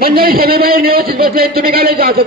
मंडळी समीबाई व्यवस्थित बसले. तुम्ही काय जात.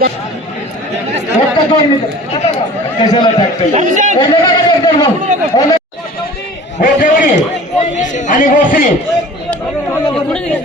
कशाला आणि गोफी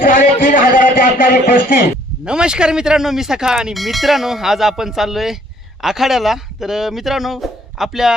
साडेतीन हजाराच्या नमस्कार मित्रांनो मी सखा आणि मित्रांनो आज आपण चाललोय आखाड्याला. तर मित्रांनो आपल्या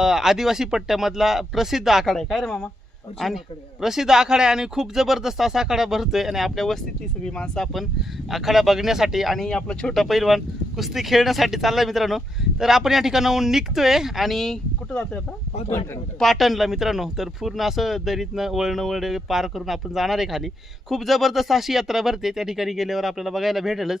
आदिवासी पट्ट्यामधला प्रसिद्ध आखाडा आहे. काय रे मामा? आणि प्रसिद्ध आखाडा आहे आणि खूप जबरदस्त असा आखाडा भरतोय आणि आपल्या वस्तीतली सगळी माणसं आपण आखाडा बघण्यासाठी आणि आपला छोटा पैलवान कुस्ती खेळण्यासाठी चाललाय मित्रांनो. तर आपण या ठिकाणाहून निघतोय आणि कुठं जातोय आता? पाटणला. मित्रांनो. तर पूर्ण असं दरीतनं वळणं वळ पार करून आपण जाणार आहे खाली. खूप जबरदस्त अशी यात्रा भरते. त्या ठिकाणी गेल्यावर आपल्याला बघायला भेटेलच.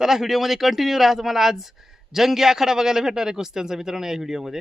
चला व्हिडिओमध्ये कंटिन्यू राहा. तुम्हाला आज जंगी आखाडा बघायला भेटणार आहे कुस्त्यांचा मित्रांनो या व्हिडिओमध्ये.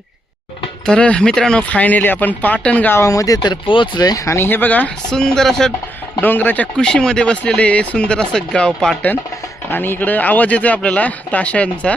तर मित्रांनो फायनली आपण पाटण गावामध्ये तर पोहोचलोय. आणि हे बघा सुंदर असं डोंगराच्या कुशीमध्ये बसलेले हे सुंदर असं गाव पाटण. आणि इकडं आवाज येतोय आपल्याला ताशांचा.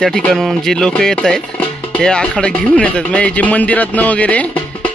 त्या ठिकाणून जे लोक येत आहेत ते आखाडं घेऊन येतात म्हणजे जे मंदिरातनं वगैरे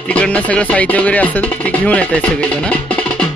तिकडनं सगळं साहित्य वगैरे असतं ते घेऊन येत आहेत सगळेजण.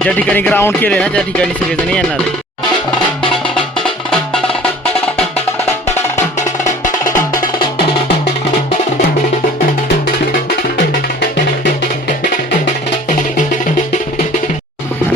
ज्या ठिकाणी ग्राउंड केले ना त्या ठिकाणी सगळेजण येणार आहे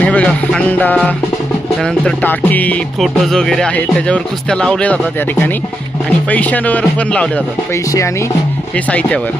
हे बघा अंडा त्यानंतर टाकी फोटोज वगैरे आहेत. त्याच्यावर कुस्त्या लावल्या जातात या ठिकाणी. आणि पैशांवर पण लावले जातात. पैसे आणि हे साहित्यावर.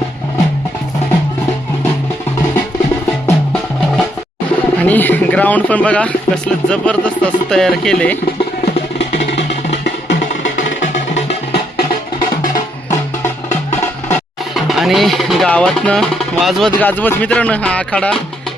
आणि ग्राउंड पण बघा कसलं जबरदस्त असं तयार केले आणि गावातनं वाजवत गाजवत मित्रांनो हा आखाडा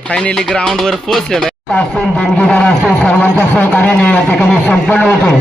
फायनली ग्राउंडवर पोहोचलेला आहे. असेल देणगीदार असेल सर्वांच्या सहकार्याने या ठिकाणी संपन्न होतो.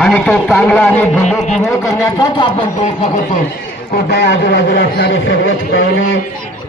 आणि तो चांगला आणि भव्य करण्याचाच आपण प्रयत्न करतो. कुठे आजूबाजूला असणारे सर्वच पाहुणे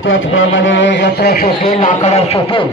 त्याचप्रमाणे यात्रा शोधेल आकडा शोधेल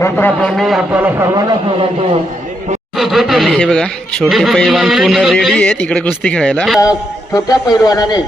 यात्राप्रेमी आपल्याला सर्वांनाच विनंती हे बघा छोटे पैलवान पूर्ण रेडी आहेत इकडे कुस्ती खेळायला. या छोट्या पैलवानाने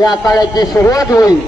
या आखाड्याची सुरुवात होईल.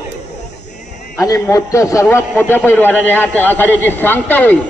आणि मोठ्या सर्वात मोठ्या पैलवानाने ह्या आखाड्याची सांगता होईल.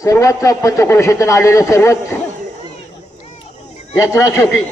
सर्वच पंचक्रोशीतून आलेले सर्वच यात्रा शोकी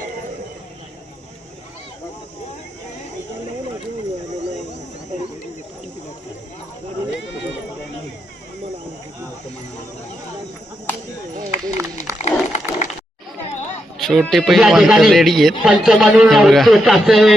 छोटे या पैलवान रेडी आहेत.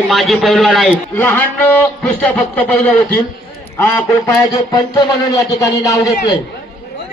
माजी पैलवान आहेत. लहान कुस्त्या फक्त पहिल्या होतील. कृपया जे पंच म्हणून या ठिकाणी नाव घेतलंय.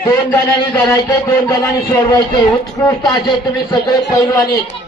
दोन जणांनी धरायचे दोन जणांनी सोडवायचे उत्कृष्ट असे तुम्ही सगळे पैलवान आहेत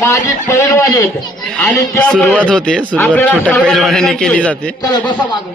माझी पैलवान आहेत आणि सुरुवात होते, सुरुवात छोट्या पैलवानाने. केली जाते. चला बसा मागं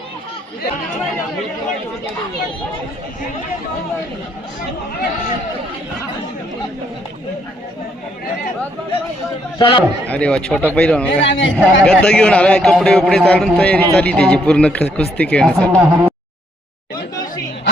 चला अरे वा छोटा पैलवान. गद्दा घेऊन आलाय कपडे वपडे चालून तयारी झाली त्याची पूर्ण कुस्ती खेळण्यासाठी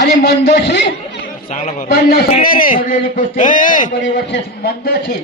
आणि मंदोशी. पन्नास मंदोशी.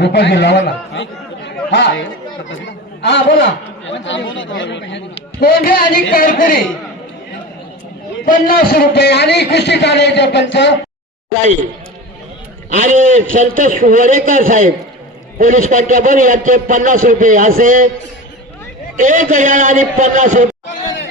रुपये लावा हा. हा बोला. कोंढे आणि कारकुरी. पन्नास रुपये आणि कुस्ती चालायचे पंच. आणि संतोष वरेकर साहेब पोलीस कॉन्स्टेबल यांचे पन्नास रुपये असे एक हजार आणि पन्नास रुपये.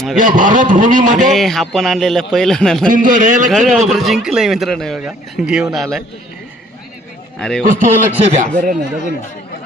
या भारत भूमीमध्ये आपण आणलेलं पहिलं जिंकलंय मित्रांनो बघा. घेऊन आलाय. अरे लक्ष द्या.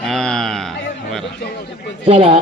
हा बरं. चला.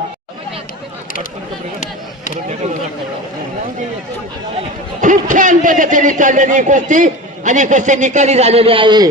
खूप छान पद्धतीने चाललेली कुस्ती आणि कुस्ती निकाली झालेली आहे.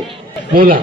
बोला.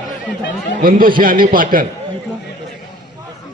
मंदोशी आणि पाटण.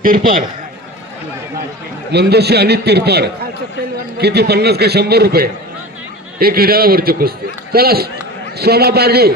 तिरपाड. मंदोशी आणि तिरपाड. किती पन्नास का शंभर रुपये? एक घड्याळावरची कुस्ती. चला सोमा पारजी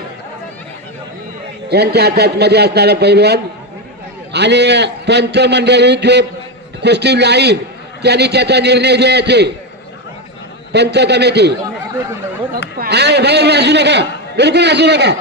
यांच्या हातात मध्ये असणारा पैलवान आणि पंच मंडळी कुस्ती लाईन त्यांनी त्याचा निर्णय द्यायचे पंच कमिटी बाहेर असू नका. बिलकुल असू नका.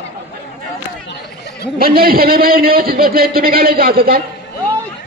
मंडळी सगळी व्यवस्थित बसले तुम्ही काय जात होता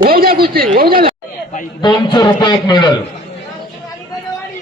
होऊ द्या कुस्ती होऊ द्या. दोनशे रुपयात मिळेल.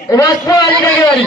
वाजपूर आली का गाडी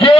जे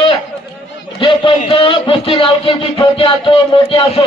जे पंच कुस्ती गावची ती छोटी असो मोठी असो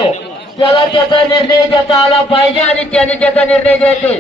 त्याला त्याचा निर्णय देता आला पाहिजे आणि त्याने त्याचा निर्णय द्यायचे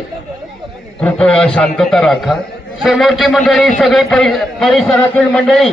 कृपया शांतता राखा. समोरची मंडळी सगळी परि- परिसरातील मंडळी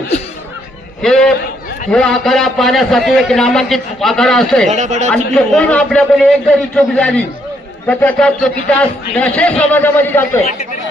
हे हे आखाडा पाहण्यासाठी एक नामांकित आखाडा असतोय आणि चुकून आपल्याकडे एक जरी चूक झाली. तर त्याचा चुकीचा नशे समाजामध्ये जातोय.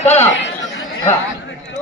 चला. हा.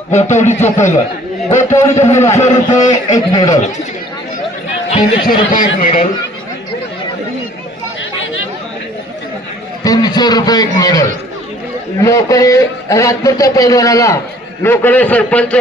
गोटवडीचं पहिलं गोठवडीचं तीनशे. रुपये एक मेडल तीनशे रुपये एक मेडल तीनशे रुपये एक मेडल लोकळे राजपूरच्या पैलवानाला लोकळे सरपंच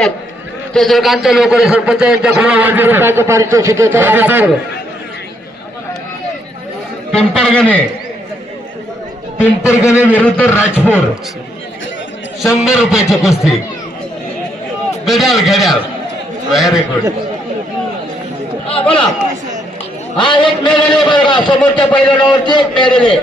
चंद्रकांत लोकळे सरपंच यांच्याकडून रुपयाचं पारितोषिकाचं साहेब. पिंपरगणे विरुद्ध राजपूर. शंभर रुपयाची कुस्ती. घड्याळ घड्याळ. व्हेरी गुड बोला. हा एक मेडल आहे बघा समोरच्या पैलवानावरती एक मेडल आहे.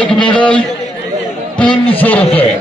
एक मेडल तीनशे रुपये.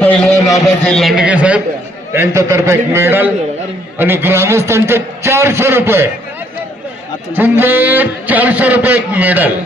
पहिलवान आबाजी लांडगे साहेब त्यांच्यातर्फे एक मेडल आणि ग्रामस्थांचे चारशे रुपये. म्हणजे चारशे रुपये एक मेडल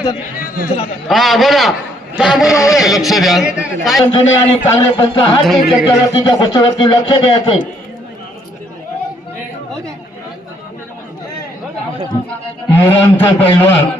हा बोला. लक्ष द्या. जुने आणि चांगले पंच हा त्यांच्या व्यक्तीच्या गोष्टीवरती लक्ष द्यायचे. इराणचा पैलवान.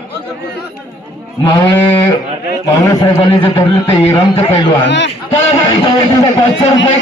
मावळे मावळे साहेबांनी जे ठरले ते इराणचे पैलवान. पाचशे रुपये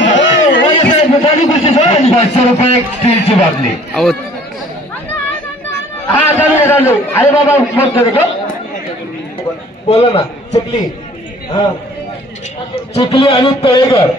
पाचशे रुपये स्टीलची बादली. हा चालू आहे, चालू. अरे बाबा का बोला ना चिखली हा. चिखली आणि तळेकर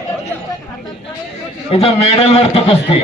इथं मेडल वरती कुस्ती.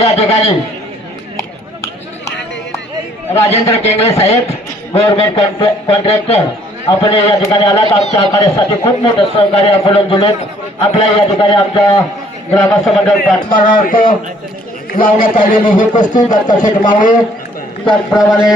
या ठिकाणी. राजेंद्र केंगळे साहेब. गव्हर्नमेंट कॉन्ट्रॅक्टर आपण या ठिकाणी आलात. आमच्या कार्यासाठी खूप मोठं सहकार्य आपण दिलेत आपल्या या ठिकाणी आमच्या ग्रामस्थ मंडळ पाठमागावरती लावण्यात आलेली ही कुस्ती दत्ताशेठ मावळे. त्याचप्रमाणे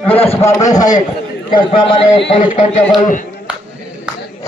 विलास बांबळे साहेब. त्याचप्रमाणे पोलीस कॉन्स्टेबल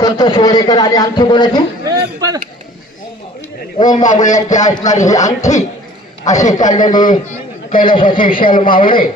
संतोष वडेकर आणि आणखी कोणाची? ओम मावळे यांची असणारी ही आणखी अशी चाललेली कैलासाचे शैल मावळे.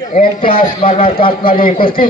यांच्या स्मरणार्थ असणारी कुस्ती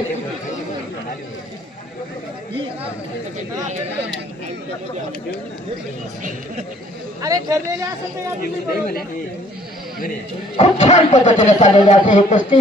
खूप छान पद्धतीने चाललेली अशी ही कुस्ती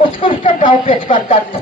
उत्कृष्ट डावपेच करतात.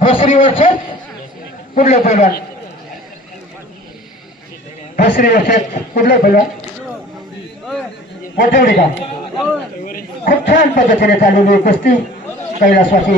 भोसरी वर्षात कुठले पैलवान? भोसरी वर्षात कुठले पैलवान? मोठेवडी का खूप छान पद्धतीने चाललेली ही कुस्ती कैलासवासी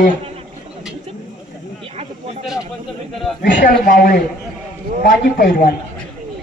विशाल मावळे माजी पैलवान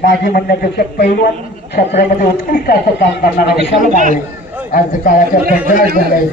माजी म्हणण्यापेक्षा पैलवान क्षेत्रामध्ये उत्कृष्ट असं काम करणारा विशाल मावळे आज काळाच्या पंधरा झालाय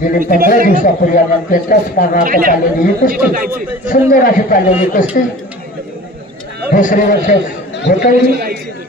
गेले पंधरा दिवसापूर्वी आम्ही त्यांच्या स्मरणार्थ चाललेली ही कुस्ती सुंदर अशी चाललेली कुस्ती दुसरे वर्ष घोटवली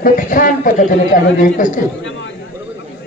खूप छान पद्धतीने चाललेली ही कुस्ती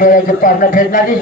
डोळ्याची पारणं फेडणारी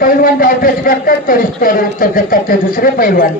पैलवान डावपेच करतात तरी तर उत्तर देतात ते दुसरे पैलवान.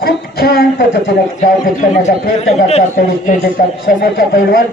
खूप छान पद्धतीने डावपेच करण्याचा प्रयत्न करतात तरी ते देतात समोरचा पैलवान.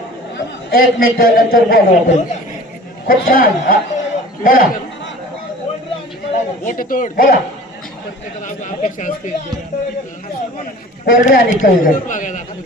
एक मिनिटानंतर बोलू आपण. खूप छान हा, बोला. बोला. कोरडे आणि कळलं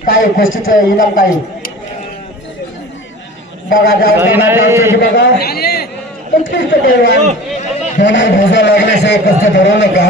काय गोष्टीचं इनाम काय? बघा जाऊ बघा उत्कृष्ट पैलवान कोणा भोजा लागल्याशिवाय कुस्ती धरू नका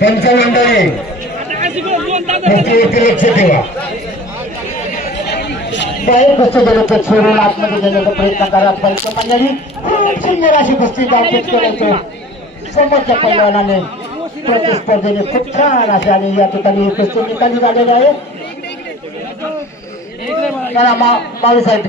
पंचमंडळी कुस्तीवरती लक्ष ठेवा कुस्ती सोडून आतमध्ये गेल्याचा प्रयत्न करा पंच मंडळी खूप सुंदर अशी कुस्ती दाखवत समोरच्या पैलवानाने प्रतिस्पर्धेने खूप छान अशी आणि या ठिकाणी कुस्ती निकाली झालेली आहे मावळे साहेब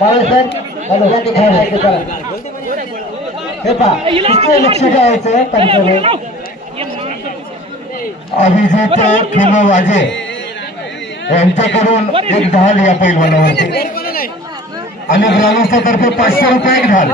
मावळे साहेब हे पहा लक्ष द्यायचं अभिजित किमो वाजे. यांच्याकडून एक ढाल या पैलवानावरती आणि ग्रामस्थातर्फे पाचशे रुपये एक ढाल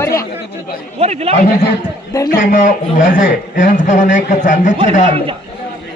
अभिजित किमो वाजे. यांच्याकडून एक चांदीची ढाल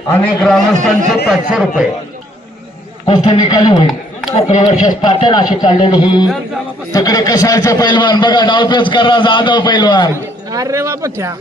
आणि ग्रामस्थांचे पाचशे रुपये. कुस्ती निकाली होईल. कोकणी वर्ष पाटण अशी चाललेली ही. तिकडे कशाचे पैलवान? बघा डावपेच करा जाधव पैलवान. अरे बाबा ठ्या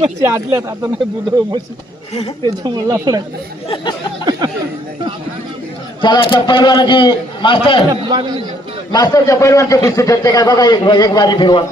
मच्छी आटल्यात आता नाही बुध मच्छी. त्याच्यामुळे लफडं. चला त्या पैलवानाची मास्तर. मास्टरच्या पैलवानची कुस्ती ठरते काय बघा एक एक बारी फिरवा.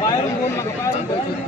पैलवान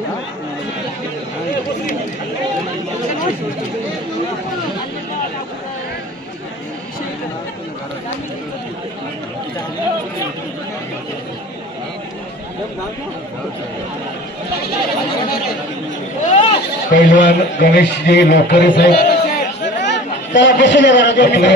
पैलवान गणेशजी लोकरे साहेब.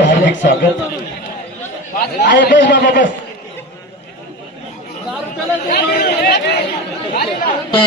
हार्दिक स्वागत. आहे बस बाबा बस. ते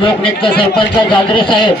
लोकनेते सरपंच गांधरे साहेब.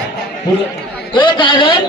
एक हजार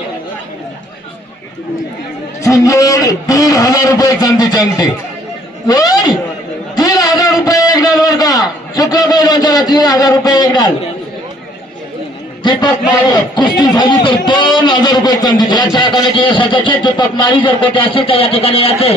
चिंजोड तीन हजार रुपये अंगठी. होय? तीन हजार रुपये एक डाल बर का? शुक्र पैलवानच्याला तीन हजार रुपये एक डाल. दीपक माळे कुस्ती झाली तर दोन हजार रुपये चांदीची अंगठी. याच्या कलेचे सदस्य दीपक माळी जर कोणते असेल तर या ठिकाणी याचे.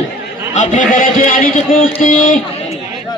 आपली घराची आणि ती कुस्ती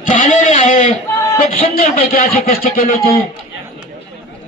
झालेली आहे. खूप सुंदर पैकी अशी कुस्ती केली होती.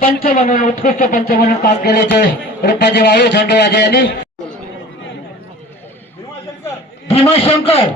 पंच म्हणून उत्कृष्ट पंच म्हणून काम केले ते रुपाजी वायू झंडवाजे यांनी. भीमाशंकर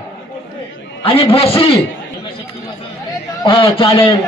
आणि भोसरी चालेल.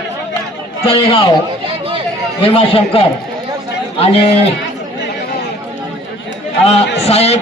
तळेगाव भीमाशंकर. आणि साहेब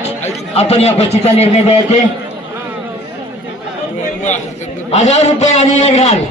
आपण या गोष्टीचा निर्णय द्यायचे हजार रुपये आणि एक ढाल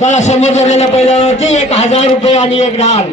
त्याला समोर झालेल्या पहिल्यावरती एक हजार रुपये आणि एक ढाल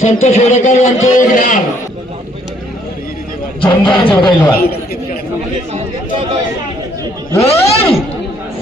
संतोष वेडेकर यांचे एक ढाल चंद्राचे पैलवान.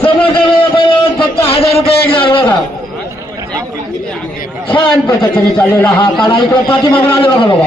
समाजाला समोर फक्त हजार रुपये एक ढाल बघा छान पद्धतीने चाललेला हा काढा. इकडे पाठीमागून आले बघा बघा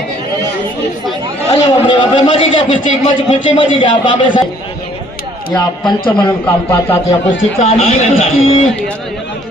अरे बापरे बापरे माझी घ्या कुस्ती माझी कुस्ती माझी घ्या. बाबरे साहेब. या पंच म्हणून काम पाहतात या कुस्तीचा आणि कुस्ती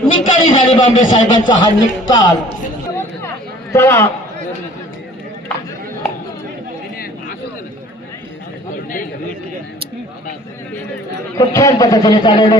निकाली झाली बांबे साहेबांचा हा निकाल. चला. खूप छान पद्धतीने चालवले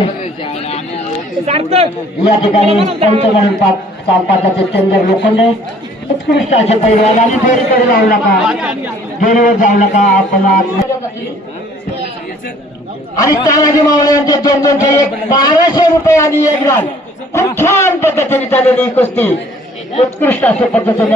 या ठिकाणी पंच म्हणून पा- काम पाहतात चंद्र लोखंडे उत्कृष्ट असे पैलवान आणि फेरीकडे जाऊ नका. फेरीवर जाऊ नका. आपण आणि तानाजी मावळे यांचे दोन दोनशे एक बाराशे रुपये आणि एक लाख खूप छान पद्धतीने चाललेली कुस्ती. उत्कृष्ट असे पद्धतीने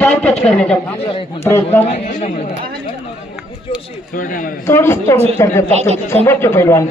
टाळपेच करण्याचा प्रयत्न थोडीच थोडीच करण्याचा प्रयत्न. समोरचे पैलवान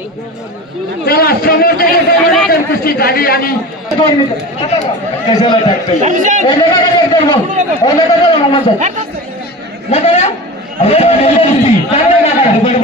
चला समोरच्या कुस्ती झाली आणि कशाला टाकते मग.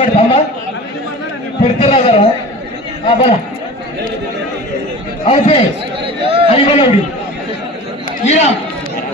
थांबा फिरते ना जरा हा बोला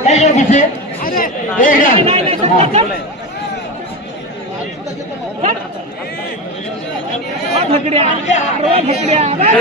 करू कुठे एक हा.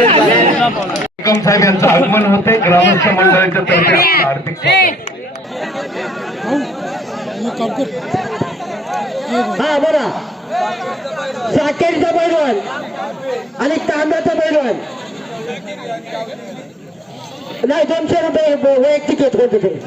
निकम साहेब यांचं आगमन होते ग्रामस्थ मंडळाच्या तर्फे स्वागत. हा. बोला. साकेरीचा पैलवान आणि तांब्याचा पैलवान. नाही दोनशे रुपये ब- वैयक्तिक आहेत कोणते तरी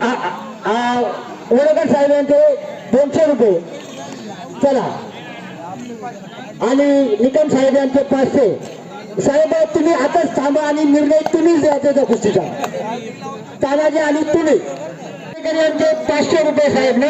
आ- आ- वडोदर साहेबांचे दोनशे रुपये चला आणि निकम साहेब यांचे पाचशे साहेब तुम्ही आताच थांबा आणि निर्णय तुम्हीच द्यायचा त्या कुस्तीचा तानाजी आणि तुम्ही पाचशे रुपये साहेब ना?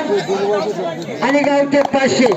आणि गावचे पाचशे.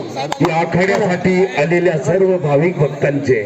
या आखाड्यासाठी आलेल्या सर्व भाविक भक्तांचे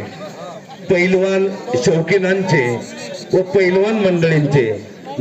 पैलवान शौकीनांचे व पैलवान मंडळींचे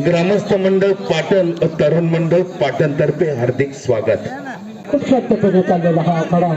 ग्रामस्थ मंडळ पाटण व तरुण मंडळ पाटण तर्फे हार्दिक स्वागत. खूप शांतपणे चाललेला हा आखाडा.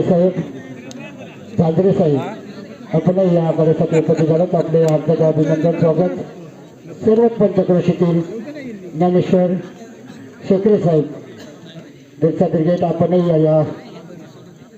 साहेब चांदरे साहेब आपणही या आखाड्यासाठी उपस्थित झालात आपले हार्दिक अभिनंदन स्वागत. सर्व पंचक्रोशीतील ज्ञानेश्वर शेकरे साहेब बिरसा ब्रिगेड आपणही या-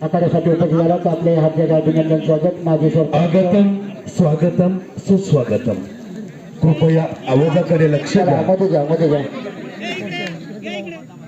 आखाड्यासाठी उपस्थित झालात आपले हार्दिक अभिनंदन स्वागत. माझे सरपंच आगतम स्वागतम सुस्वागतम. कृपया आवाजाकडे लक्ष द्या. मध्ये जा मध्ये जा.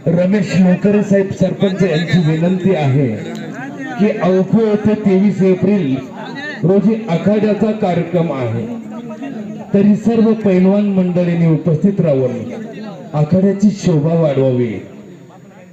रमेश लोकरे साहेब सरपंच यांची विनंती आहे की अवघो येथे तेवीस एप्रिल रोजी आखाड्याचा कार्यक्रम आहे. तरी सर्व पैलवान मंडळींनी उपस्थित राहून आखाड्याची शोभा वाढवावी.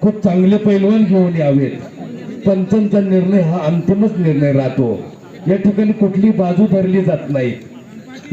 खूप चांगले पैलवान घेऊन यावेत. पंचांचा निर्णय हा अंतिमच निर्णय राहतो. या ठिकाणी कुठली बाजू धरली जात नाही.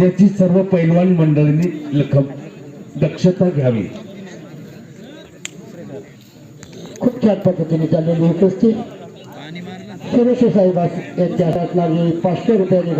याची सर्व पैलवान मंडळींनी दक्षता घ्यावी. खूप छान पद्धतीने चाललेली उपस्थित. सुरेश साहेब अस- यांच्या शासनाने पाचशे रुपयांनी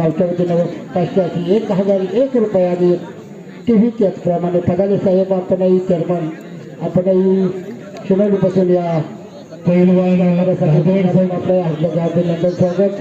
एक हज़ार एक रुपयाने टी व्ही त्याचप्रमाणे पगाले साहेब आपणही चेअरमन आपणही या साहेब आपलं हार्दिक अभिनंदन स्वागत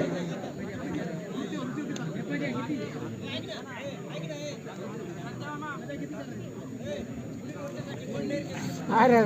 अरे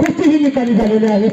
कुस्ती निकाली झालेले आहेत